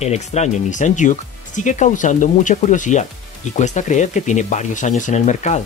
El extraño Nissan Juke sigue causando mucha curiosidad y cuesta creer que tiene varios años en el mercado.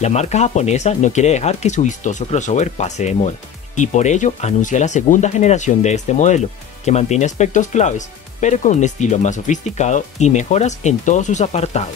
La marca japonesa no quiere dejar que su vistoso crossover pase de moda y por ello anuncia la segunda generación de este modelo, que mantiene aspectos claves, pero con un estilo más sofisticado y mejoras en todos sus apartados.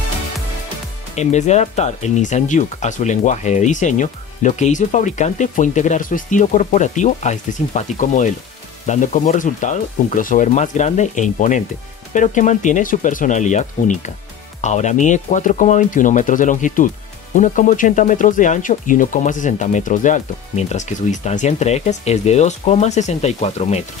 En vez de adaptar el Nissan Juke a su lenguaje de diseño, lo que hizo el fabricante fue integrar su estilo corporativo a este simpático modelo, dando como resultado un crossover más grande e imponente, pero que mantiene su personalidad única. Ahora mide 4,21 metros de longitud, 1,80 metros de ancho y 1,60 metros de alto, mientras que su distancia entre ejes es de 2,64 metros.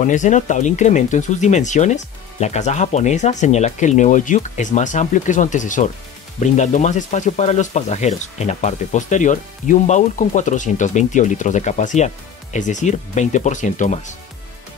Con ese notable incremento en sus dimensiones, la casa japonesa señala que el nuevo Juke es más amplio que su antecesor, brindando más espacio para los pasajeros en la parte posterior y un baúl con 422 litros de capacidad, es decir, 20% más.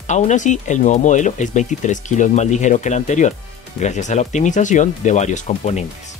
Aún así, el nuevo modelo es 23 kilos más ligero que el anterior, gracias a la optimización de varios componentes.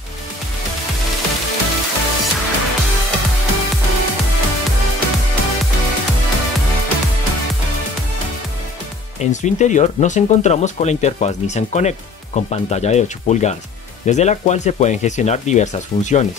En su interior nos encontramos con la interfaz Nissan Connect, con pantalla de 8 pulgadas, desde la cual se pueden gestionar diversas funciones.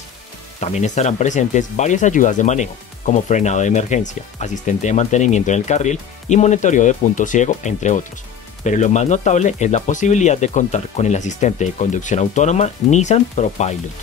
También estarán presentes varias ayudas de manejo, como frenado de emergencia, asistente de mantenimiento en el carril y monitoreo de punto ciego, entre otros. Pero lo más notable es la posibilidad de contar con el asistente de conducción autónoma Nissan ProPilot.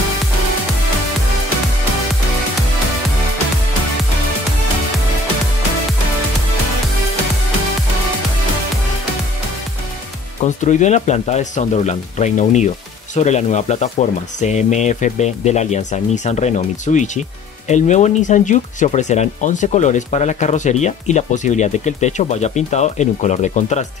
Construido en la planta de Sunderland, Reino Unido, sobre la nueva plataforma CMFB de la alianza Nissan-Renault-Mitsubishi, el nuevo Nissan Juke se ofrecerá 11 colores para la carrocería y la posibilidad de que el techo vaya pintado en un color de contraste.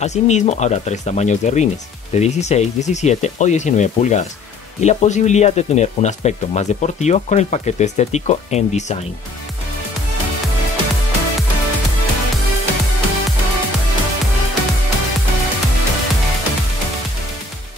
Asimismo, habrá tres tamaños de rines, de 16, 17 o 19 pulgadas, y la posibilidad de tener un aspecto más deportivo con el paquete estético en design.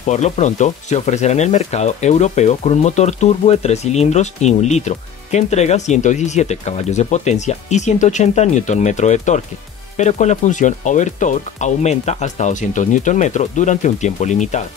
Por lo pronto, se ofrecerá en el mercado europeo con un motor turbo de 3 cilindros y 1 litro, que entrega 117 caballos de potencia y 180 Nm de torque, pero con la función Over Torque aumenta hasta 200 Nm durante un tiempo limitado.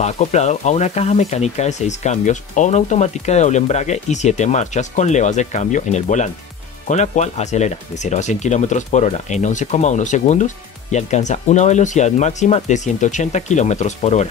Va acoplado a una caja mecánica de 6 cambios o una automática de doble embrague y 7 marchas con levas de cambio en el volante, con la cual acelera de 0 a 100 km por hora en 11,1 segundos y alcanza una velocidad máxima de 180 km por hora.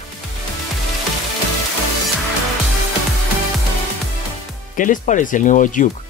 ¿Qué les parece el nuevo Juke?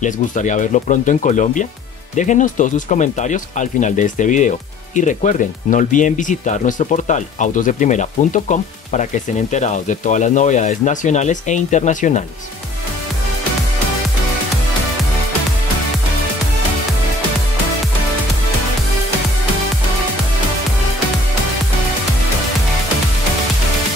¿Les gustaría verlo pronto en Colombia? Déjenos todos sus comentarios al final de este video. Y recuerden, no olviden visitar nuestro portal autosdeprimera.com para que estén enterados de todas las novedades nacionales e internacionales.